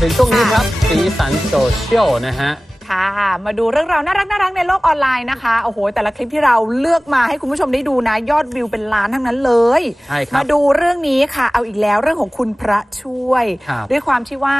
ถึงช่วงนี้ครับสีสันโซเชียลนะฮะค่ะ มาดูเรื่องราวน่ารักน่ารักในโลกออนไลน์นะคะ โอ้โห แต่ละคลิปที่เราเลือกมาให้คุณผู้ชมได้ดูนะ ยอดวิวเป็นล้านทั้งนั้นเลย ใช่ครับ มาดูเรื่องนี้ค่ะ เอาอีกแล้วเรื่องของคุณพระช่วย ครับ ด้วยความที่ว่า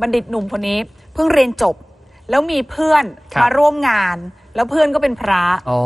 บัณฑิตหนุ่มคนนี้เพิ่งเรียนจบ แล้วมีเพื่อนครับ มาร่วมงาน แล้วเพื่อนก็เป็นพระ อ๋อ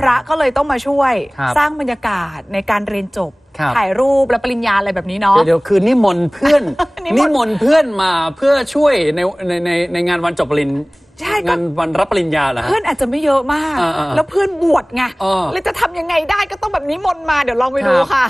พระก็เลยต้องมาช่วยครับ สร้างบรรยากาศในการเรียนจบ ครับ ถ่ายรูปและปริญญาอะไรแบบนี้เนาะ เดี๋ยวเดี๋ยวคือนิมนต์เพื่อนนิมนต์นิมนต์เพื่อนมาเพื่อช่วยในในในในงานวันจบปริญญาใช่ก็งานวันรับปริญญาเหรอฮะ เพื่อนอาจจะไม่เยอะมาก อ่าๆแล้วเพื่อนบวชไงเออเลยจะทำยังไงได้ก็ต้องแบบนี้มนต์มาเดี๋ยวลองไปดูครับค่ะ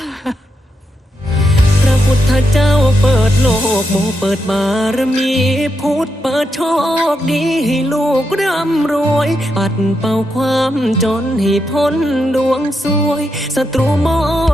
พระพุทธเจ้าเปิดโลกโมเปิดบารมี พุทธเปิดโชคดีให้ลูกร่ำรวย ปัดเป่าความจนให้พ้นดวงสวยศัตรูหม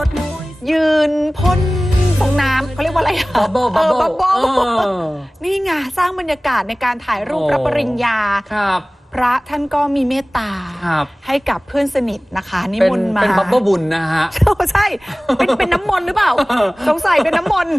ดมว ยยืนพ่นฟองน้ำเขาเรียกว่าอะไรอะบับเบิ้ลบับเออเบิ้บัลบเบิ้ลเออ นี่ไงสร้างบรรยากาศในการถ่ายรูปโอ้รับปริญญา ครับ พระท่านก็มีเมตตา ครับ ให้กับเพื่อนสนิทนะคะนิเป็นมนต์มาเป็นบับเบิ้ลบุญนะฮะ โอ้ใช่ เป็นเป็นน้ำมนต์หรือเปล่า สงสัยเป็นน้ำมนต์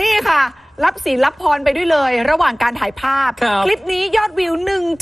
นี่ค่ะ รับศีลรับพรไปด้วยเลย ระหว่างการถ่ายภาพ ครับคลิปนี้ยอดวิว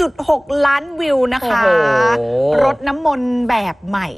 1.6 ล้านวิวนะคะ โอ้โหรดน้ำมนต์แบบใหม่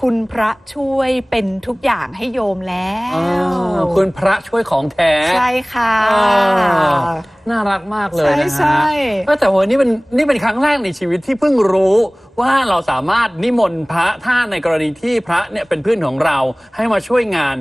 คุณพระช่วยเป็นทุกอย่างให้โยมแล้อ่าวคุณพระช่วยของแท้ใช่ค่ะอ่าน่ารักมากเลยนะฮะใช่ใช่เออแต่วันนี้เป็นนี่เป็นครั้งแรกในชีวิตที่เพิ่งรู้ว่าเราสามารถนิมนต์พระถ้าในกรณีที่พระเนี่ยเป็นเพื่อนของเราให้มาช่วยงาน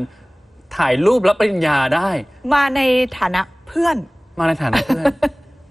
ถ่ายรูปรับปริญญาได้ มาในฐานะเพื่อน มาในฐานะเพื่อน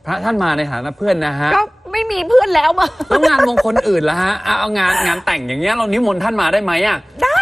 พระท่านมาในฐานะเพื่อนนะฮะ ก็ไม่มีเพื่อนแล้วมาแล้วงานมงคลอื่นล่ะฮะเอาเอางานงานแต่งอย่างเงี้ยเรานิมนต์ท่านมาได้ไหมอะ ได้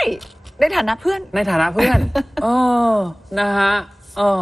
ในฐานะเพื่อน ในฐานะเพื่อน เออ นะฮะ เออ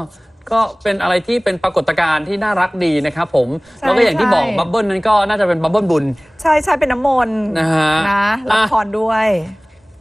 ก็เป็นอะไรที่เป็นปรากฏการณ์ที่น่ารักดีนะครับผม ใช่แล้วก็อย่างที่บอกใช่ บับเบิ้ลนั้นก็น่าจะเป็นบับเบิ้ลบุญ ใช่ใช่เป็นน้ำมนต์นะฮะนะรับอะพรด้วย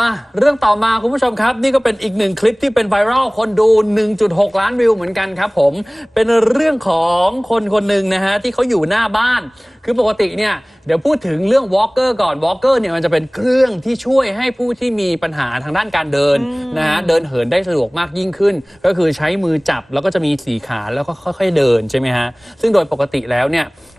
มาเรื่องต่อมาคุณผู้ชมครับ นี่ก็เป็นอีกหนึ่งคลิปที่เป็นไวรัลคนดู 1.6 ล้านวิวเหมือนกันครับผมเป็นเรื่องของคนคนหนึ่งนะฮะที่เขาอยู่หน้าบ้าน คือปกติเนี่ยเดี๋ยวพูดถึงเรื่องวอล์กเกอร์ก่อนวอล์กเกอร์เนี่ยมันจะเป็นเครื่องที่ช่วยให้ผู้ที่มีปัญหาทางด้านการเดินนะฮะเดินเหินได้สะดวกมากยิ่งขึ้น ก็คือใช้มือจับแล้วก็จะมีสีขาแล้วก็ค่อย ๆ เดินใช่ไหมฮะซึ่งโดยปกติแล้วเนี่ย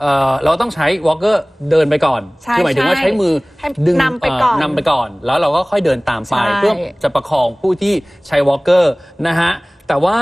เอ่อเราต้องใช้วอล์กเกอร์เดินไปก่อนใช่คือหมายถึงว่าใช่ใช้มือให้ดึงนำไปก่อนเนำไปก่อน แล้วเราก็ค่อยเดินตามไป ใช่ เพื่อจะประคองผู้ที่ใช้วอล์กเกอร์นะฮะแต่ว่า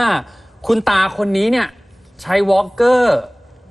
คุณตาคนนี้เนี่ยใช้วอล์กเกอร์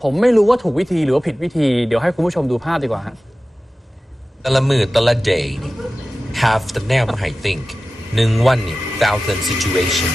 ผมไม่รู้ว่าถูกวิธีหรือว่าผิดวิธีเดี๋ยวให้คุณผู้ชมดูภาพดีกว่าฮะ แต่ละมือแต่ละ day นี่ have แต่แนวมาให้ think หนึ่งวันนี่ thousand situation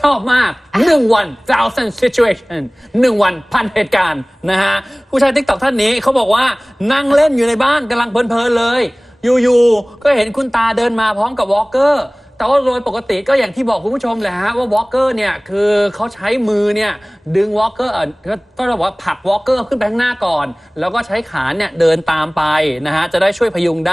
ชอบมากหนึ่งวัน thousand situation หนึ่งวันพันเหตุการณ์นะฮะ ผู้ใช้ทิกตอกท่านนี้เขาบอกว่านั่งเล่นอยู่ในบ้านกำลังเพลินๆเลย อยู่ๆ ก็เห็นคุณตาเดินมาพร้อมกับวอล์กเกอร์ แต่ว่าโดยปกติก็อย่างที่บอกคุณผู้ชมแหละฮะว่าวอล์กเกอร์เนี่ยคือเขาใช้มือเนี่ยดึงวอล์กเกอร์เอ่อก็ก็เรียกว่าผลักวอล์กเกอร์ขึ้นไปข้างหน้าก่อน แล้วก็ใช้ขาเนี่ยเดินตามไปนะฮะจะได้ช่วยพยุงไ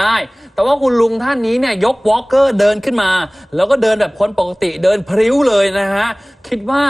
ด้ แต่ว่าคุณลุงท่านนี้เนี่ยยกวอล์กเกอร์เดินขึ้นมา แล้วก็เดินแบบคนปกติเดินพริ้วเลยนะฮะคิดว่า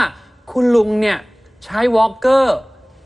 คุณลุงเนี่ยใช้วอล์กเกอร์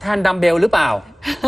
แทนดัมเบลหรือเปล่า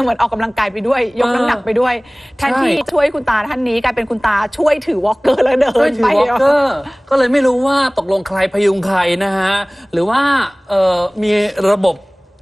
เหมือนออกกำลังกายไปด้วย ยกน้ำหนักไปด้วยแทนที่ใช่ช่วยคุณตาท่านนี้กลายเป็นคุณตาช่วยถือวอล์กเกอร์แล้วเดิช่วยนถืไปอวอล์กเกอร์ก็เลยไม่รู้ว่าตกลงใครพยุงใครนะฮะ หรือว่าเอ่อมีระบบ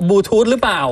บลูทูธหรือเปล่า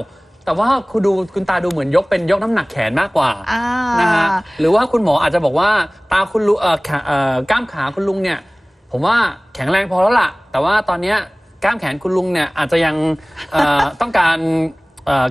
แต่ว่าคุณดูคุณตาดูเหมือนยกเป็นยกน้ำหนักแขนมากกว่าอ่านะฮะหรือว่าคุณหมออาจจะบอกว่าตาคุณลุงเอ่อขาเอ่อกล้ามขาคุณลุงเนี่ย ผมว่าแข็งแรงพอแล้วล่ะ แต่ว่าตอนเนี้ยกล้ามแขนคุณลุงเนี่ยอาจจะยังเอ่อต้องการเอ่อ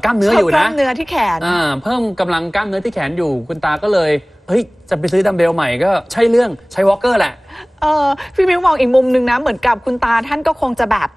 กล้ามเนื้ออยู่กล้านะมเนื้อที่แขนอ่าเพิ่มกำลังกล้ามเนื้อที่แขนอยู่คุณตาก็เลยเฮ้ยจะไปซื้อดัมเบลใหม่ก็ใช่เรื่องใช้วอลเกอร์แหละเออพี่มิวมองอีกมุมหนึ่งนะเหมือนกับคุณตาท่านก็คงจะแบบ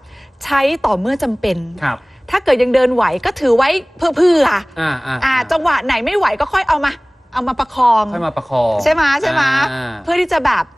ใช้ต่อเมื่อจำเป็นครับถ้าเกิดยังเดินไหวก็ถือไว้เพื่อเพื่อๆอ่าอ่าอ่าจังหวะไหนไม่ไหวก็ค่อยเอามา เอามาประคองค่อยมาประคอง ใช่ไหมใช่ไหมอ่าเพื่อที่จะแบบครับ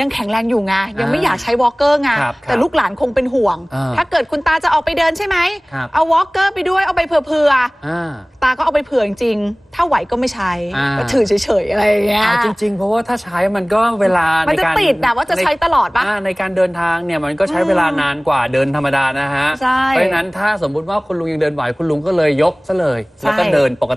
ยังแข็งแรงอยู่ไงยังไม่อ่าอยากใช้วอล์กเกอร์ไงครับแต่ลูกหลานคงเป็นห่วงอ่าถ้าเกิดคุณตาจะออกไปเดินใช่ไหมครับเอาวอล์กเกอร์ไปด้วยเอาไปเผื่อๆอ่าตาก็เอาไปเผื่อจริงๆถ้าไหวก็ไม่ใช้อ่าก็ถือเฉยๆอะไรอย่างเงี้ยเอาจริงๆ เพราะว่าถ้าใช้มันก็เวลามันในจะการติดแต่ว่าจะใช้ตลอดปะาในการเดินทางเนี่ยมันก็ใช้เวลานานกว่าเดินธรรมดานะฮะใช่เพราะฉะนั้นถ้าสมมุติว่าคุณลุงยังเดินไหวคุณลุงก็เลยยกซะเลย แล้วก็ใช่เดินปก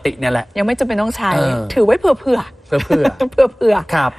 ติเนี่ยแหละยังไม่จำเป็นต้องใช้เออถือไว้เผื่อๆ เพื่อเพื่อเผื่อเผื่อครับ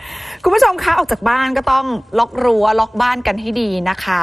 คุณผู้ชมคะออกจากบ้านก็ต้องล็อกรั้วล็อกบ้านกันให้ดีนะคะ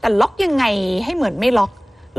แต่แต่ล็อกยังไงให้เหมือนไม่ล็อก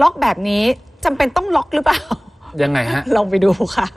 ล็อกแบบนี้จำเป็นต้องล็อกหรือเปล่า ยังไงฮะ ลองไปดูค่ะ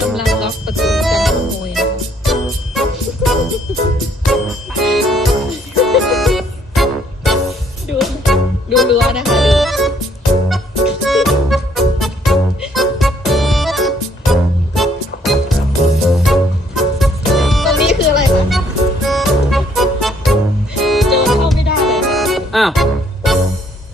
กำลังล็อกประตูกันขโมย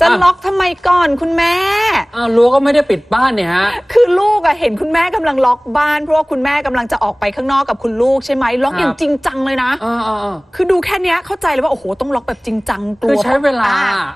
จะอะล็อกทำไมก่อนคุณแม่ อ้าวรั้วก็ไม่ได้ปิดบ้านเนี่ยฮะ คือลูกอะเห็นคุณแม่กำลังล็อกบ้าน เพราะว่าคุณแม่กำลังจะออกไปข้างนอกกับคุณลูกใช่ไหมล็อกครับ อย่างจริงจังเลยนะอ่าอ่าอ่าคือดูแค่เนี้ยเข้าใจเลยว่า โอ้โห ต้องล็อกแบบจริงจังกลัคือวใช้เวลา อะ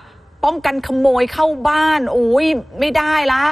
ป้องกันขโมยเข้าบ้านโอ้ยไม่ได้ละ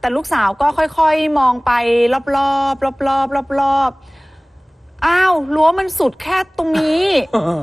แต่ลูกสาวก็ค่อยๆ มองไปรอบๆรอบๆรอบๆอ้าวรั้วมันสุดแค่ตรงนี้ เออ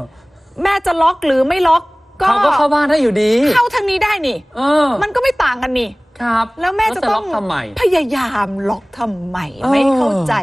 แม่จะล็อกหรือไม่ล็อก ก็เขาก็เข้าบ้านได้อยู่ดี เข้าทางนี้ได้นี่เออมันก็ไม่ต่างกันนี่ครับ แล้วแม่จะต้องล็กทำไมพยายามล็อกทำไมเออไม่เข้าใจ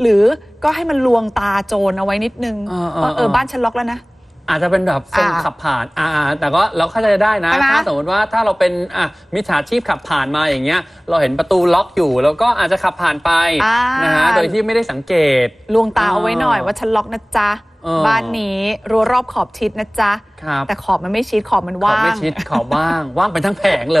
หรือก็ให้มันลวงตาโจรเอาไว้นิดนึงเออเออว่าเออเออบ้านฉันล็อกแล้วนะอาจจะเป็นแบบทรงอ่าขับผ่านอ่าแต่ก็เราเข้าใจได้นะใช่ไหมถ้าสมมติว่าถ้าเราเป็นอะมิจฉาชีพขับผ่านมาอย่างเงี้ย เราเห็นประตูล็อกอยู่ แล้วก็อาจจะขับผ่านไปอ่านนะฮะ โดยที่ไม่ได้สังเกต ลวงตาเอาไว้หน่อยเออว่าฉันล็อกนะจ๊ะเออ บ้านนี้รั้วรอบขอบชิดนะจ๊ะ ครับแต่ขอบมันไม่ชิดขอบมันขอว่าไม่งชิดขอบ้าง ว่างไปทั้งแผงเล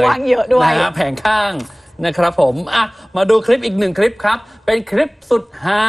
ยว่างเยอะด้วย นะฮะแผงข้างนะครับผมอะมาดูคลิปอีกหนึ่งคลิปครับ เป็นคลิปสุดฮา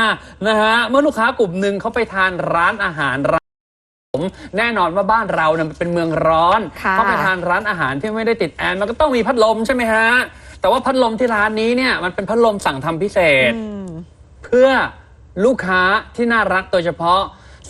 นะฮะเมื่อลูกค้ากลุ่มหนึ่งเขาไปทานร้านอาหารร้านผมแน่นอนว่าบ้านเราเนี่ยมันเป็นเมืองร้อนค่ะ เขาไปทานร้านอาหารที่ไม่ได้ติดแอร์มันก็ต้องมีพัดลมใช่ไหมฮะแต่ว่าพัดลมที่ร้านนี้เนี่ยมันเป็นพัดลมสั่งทำพิเศษอืมเพื่อลูกค้าที่น่ารักโดยเฉพาะ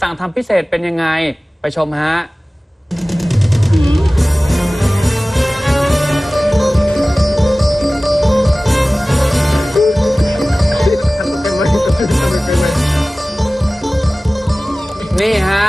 สั่งทำพิเศษเป็นยังไงไปชมฮะ นี่ฮะ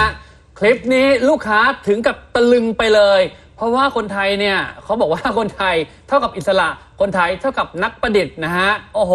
คลิปนี้ลูกค้าถึงกับตะลึงไปเลย เพราะว่าคนไทยเนี่ยเขาบอกว่าคนไทยเท่ากับอิสระ คนไทยเท่ากับนักประดิษฐ์นะฮะ โอ้โห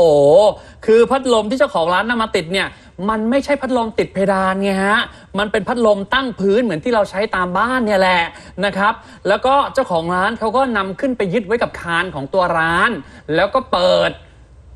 คือพัดลมที่เจ้าของร้านนำมาติดเนี่ย มันไม่ใช่พัดลมติดเพดานไงฮะ มันเป็นพัดลมตั้งพื้นเหมือนที่เราใช้ตามบ้านเนี่ยแหละนะครับ แล้วก็เจ้าของร้านเขาก็นำขึ้นไปยึดไว้กับคานของตัวร้าน แล้วก็เปิด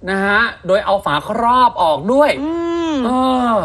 นะฮะ โดยเอาฝาครอบออกด้วยอืมเออ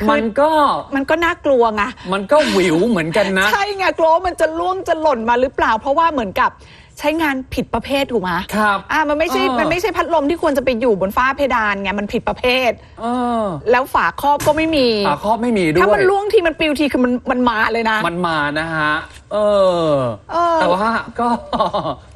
คือมันก็มันก็น่ากลัวไง มันก็หวิวเหมือนกันนะ ใช่ไงกลัวว่ามันจะล่วงจะหล่นมาหรือเปล่า เพราะว่าเหมือนกับ ใช้งานผิดประเภทถูกไหมครับอ่ามันไม่ใช่เออมันไม่ใช่พัดลมที่ควรจะไปอยู่บนฟ้าเพดานไงมันผิดประเภทเออแล้วฝาครอบก็ไม่มีฝาครอบไม่มีด้วยถ้ามันล่วงทีมันปลิวทีคือมันมันมาเลยนะ มันมานะฮะเออเออแต่ว่าก็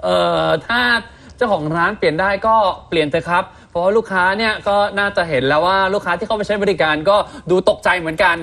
เออถ้าเจ้าของร้านเปลี่ยนได้ก็เปลี่ยนเถอะครับเพราะว่าลูกค้าเนี่ยก็น่าจะเห็นแล้วว่าลูกค้าที่เข้ามาใช้บริการก็ดูตกใจเหมือนกัน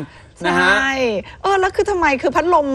นะฮะใช่เออแล้วคือทำไมคือพัดลม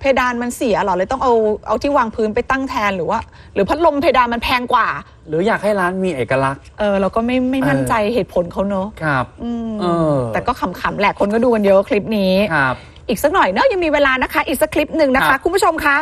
เพดานมันเสียเหรอเลยต้องเอาเอาที่วางพื้นไปตั้งแทนหรือว่า หรือพัดลมเพดานมันแพงกว่า หรืออยากให้ร้านมีเอกลักษณ์ เออเราก็ไม่ไม่มั่นใจเหตุผลเขาเนอะครับ อืมเออ แต่ก็ขำๆแหละคนก็ดูกันเยอะคลิปนี้ ครับ อีกสักหน่อยเนอะยังมีเวลานะคะ อีกสักคลิปหนึ่งนะครัคะ บ คุณผู้ชมคะ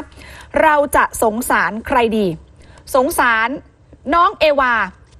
เราจะสงสารใครดี สงสารน้องเอวา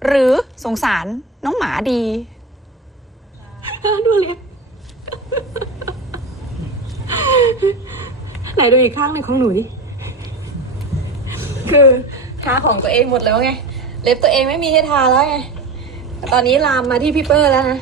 หรือสงสารน้องหมาดี ดูเล็บไห นดูอีกข้างหนึ่งของหนูดิคือทาของตัวเองหมดแล้วไง เล็บตัวเองไม่มีให้ทาแล้วไง ตอนนี้ลามมาที่พี่เปอร์แล้วนะ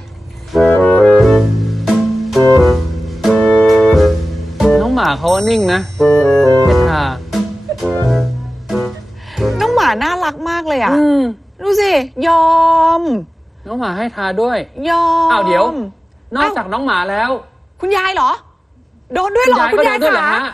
น้องหมาเขาว่านิ่งนะเพชรทาน้องหมาน่ารักมากเลยอะอืมดูสิ ยอม น้องหมาให้ทาด้วย ยอม อ้าวเดี๋ยว นอกจากน้องหมาแล้ว คุณยายเหรอ โดนด้วยเหรอก็คุณโดยายนด้วยเหรอคะฮะ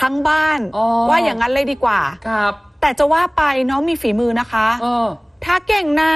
ทั้งบ้านอ๋อ ว่าอย่างนั้นเลยดีกว่า ครับแต่จะว่าไปน้องมีฝีมือนะคะเออถ้าเก่งนะ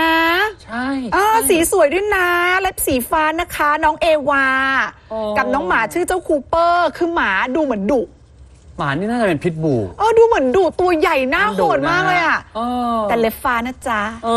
ใช่อ่าใช่สีสวยด้วยนะเล็บสีฟ้านะคะ น้องเอวา อ๋อกับน้องหมาชื่อเจ้าคูเปอร์ คือหมาดูเหมือนดุหมานี่น่าจะเป็นพิษบูเออดูเหมือนดุตัวใหญ่หน้าโหดมากเลยอะเออแต่เล็บฟ้านะจ๊ะ เอ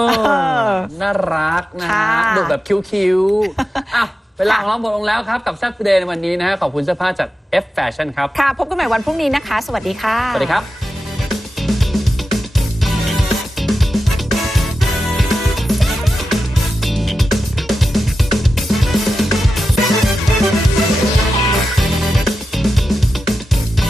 อน่ารักนะฮะค่ะ ดูแบบคิ้วๆอะ เวลาของเราหมดลงแล้วครับ กับแซ่บเดย์ในวันนี้นะฮะขอบคุณเสื้อผ้าจาก F Fashion ครับ ค่ะ พบกันใหม่วันพรุ่งนี้นะคะ สวัสดีค่ะ สวัสดีครับ